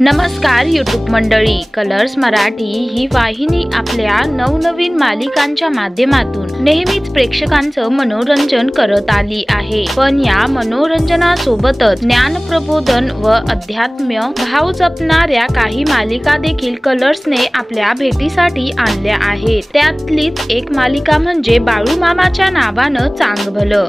नमस्कार यूट्यूब मंडळी. कलर्स मराठी ही वाहिनी आपल्या नवनवीन मालिकांच्या माध्यमातून नेहमीच प्रेक्षकांचं मनोरंजन करत आली आहे. पण या मनोरंजनासोबतच ज्ञानप्रबोधन व अध्यात्म भाव जपणाऱ्या काही मालिका देखील कलर्सने आपल्या भेटीसाठी आणल्या आहेत. त्यातलीच एक मालिका म्हणजे बाळू मामाच्या नावानं चांगभलं.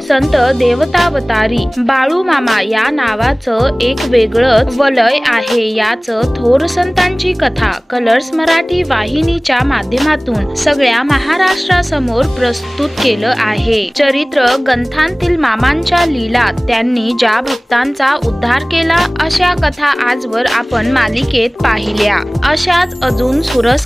संत देवतावतारी बाळू मामा या नावाचं एक वेगळंच वलय आहे. या याच थोर संतांची कथा कलर्स मराठी वाहिनीच्या माध्यमातून सगळ्या महाराष्ट्रासमोर प्रस्तुत केलं आहे. चरित्र ग्रंथांतील मामांच्या लीला त्यांनी ज्या भक्तांचा उद्धार केला अशा कथा आजवर आपण मालिकेत पाहिल्या. अशाच अजून सुरस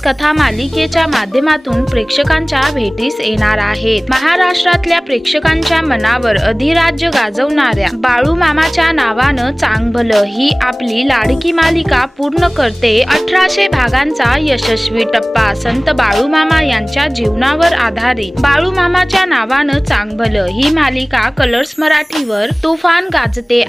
कथा मालिकेच्या माध्यमातून प्रेक्षकांच्या भेटीस येणार आहेत. महाराष्ट्रातल्या प्रेक्षकांच्या मनावर अधिराज्य गाजवणाऱ्या बाळू मामाच्या नावानं चांगभलं ही आपली लाडकी मालिका पूर्ण करते अठराशे भागांचा यशस्वी टप्पा. संत बाळूमामा यांच्या जीवनावर आधारित. बाळूमामाच्या नावानं चांगभलं. ही मालिका कलर्स मराठीवर तुफान गाजते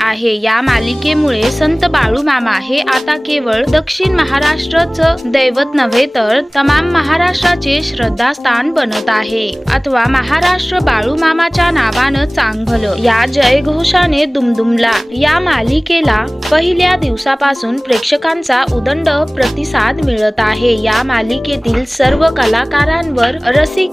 आहे. या मालिकेमुळे संत बाळूमामा हे आता केवळ दक्षिण महाराष्ट्राचं दैवत नव्हे तर तमाम महाराष्ट्राचे श्रद्धास्थान बनत आहे. अथवा महाराष्ट्र बाळूमामाच्या नावानं चांगभलं. या जयघोषाने दुमदुमला. या मालिकेला पहिल्या दिवसापासून प्रेक्षक प्रेक्षकांचा उदंड प्रतिसाद मिळत आहे. या मालिकेतील सर्व कलाकारांवर रसिक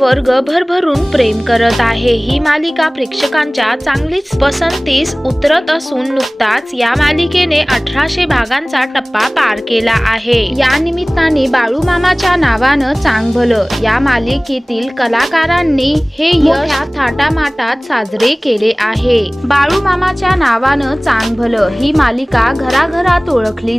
वर्ग भरभरून प्रेम करत आहे. ही मालिका प्रेक्षकांच्या चांगलीच पसंतीस उतरत असून नुकताच या मालिकेने अठराशे भागांचा टप्पा पार केला आहे. या निमित्ताने बाळू मामाच्या नावानं चांगभलं. या मालिकेतील कलाकारांनी हे यश थाटामाटात साजरे केले आहे. बाळू मामाच्या नावानं चांगभलं. ही मालिका घराघरात ओळखली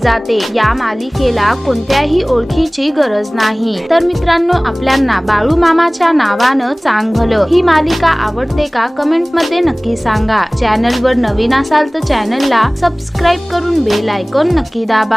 जाते. या मालिकेला कोणत्याही ओळखीची गरज नाही. तर मित्रांनो आपल्यांना बाळू मामाच्या नावानं चांगलं. ही मालिका आवडते का? कमेंटमध्ये नक्की सांगा. चॅनल वर नवीन असाल तर चॅनलला सबस्क्राईब करून बेल आयकॉन नक्की दाबा.